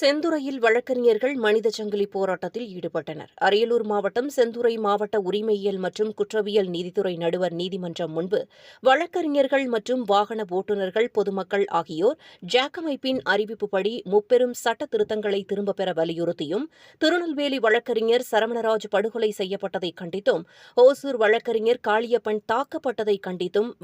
செந்துறையில் வழக்கறிஞர்கள் மனித சங்கிலி போராட்டத்தில் ஈடுபட்டனர். அரியலூர் மாவட்டம் செந்துறை மாவட்ட உரிமையியல் மற்றும் குற்றவியல் நீதித்துறை நடுவர் நீதிமன்றம் முன்பு வழக்கறிஞர்கள் மற்றும் வாகன ஓட்டுநர்கள் பொதுமக்கள் ஆகியோர் ஜாக் அமைப்பின் அறிவிப்புப்படி முப்பெரும் சட்ட திருத்தங்களை திரும்பப் பெற வலியுறுத்தியும் திருநெல்வேலி வழக்கறிஞர் சரவணராஜ் படுகொலை செய்யப்பட்டதை கண்டித்தும் ஓசூர் வழக்கறிஞர் காளியப்பன் தாக்கப்பட்டதை கண்டித்தும்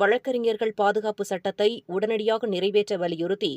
வழக்கறிஞர்கள் பாதுகாப்பு சட்டத்தை உடனடியாக நிறைவேற்ற வலியுறுத்தி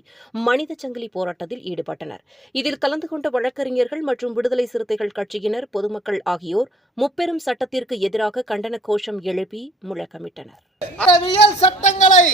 மனித சங்கிலி போராட்டத்தில் ஈடுபட்டனர். இதில் கலந்து கொண்ட வழக்கறிஞர்கள் மற்றும் விடுதலை சிறுத்தைகள் கட்சியினர் பொதுமக்கள் ஆகியோர் முப்பெரும் சட்டத்திற்கு எதிராக கண்டன கோஷம் எழுப்பி முழக்கமிட்டனர். குற்றவியல் சட்டங்களை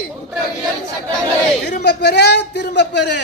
திரும்ப பெறு திரும்ப பெறு.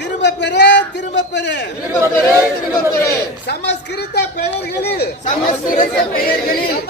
திரும்ப பெறு திரும்ப பெறு. சமஸ்கிருத பெயர்களில் சமஸ்கிருத பெயர்களில்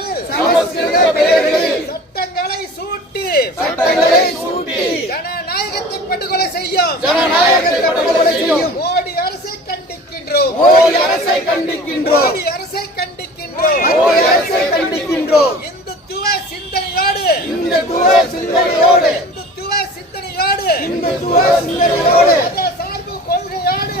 சமஸ்கிருத பெயர்களில் சட்டங்களை சூட்டி சட்டங்களை சூட்டி ஜனநாயகத்தை படுகொலை செய்யும். ஜனநாயகத்தை படுகொலை செய்யும். மோடி அரசை கண்டிக்கின்றோம். மோடி அரசை கண்டிக்கின்றோம். மோடி அரசை கண்டிக்கின்றோம். மோடி அரசை கண்டிக்கின்றோம். இந்துத்துவ சிந்தனையோடு. இந்துத்துவ சிந்தனையோடு. இந்துத்துவ சிந்தனையோடு. இந்துத்துவ சிந்தனையோடு. சார்பு கொள்கையோடு.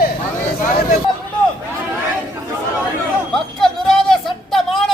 மக்கள் விரோத சட்டமான.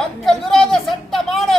மக்கள் விரோத சட்டமான.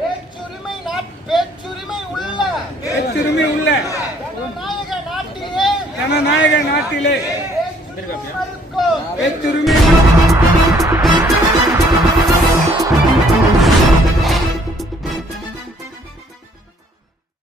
பேச்சுரிமை நாட் பேச்சுரிமை பேச்சுரிமை உள்ள ஜனநாயக நாட்டிலே ஜனநாயக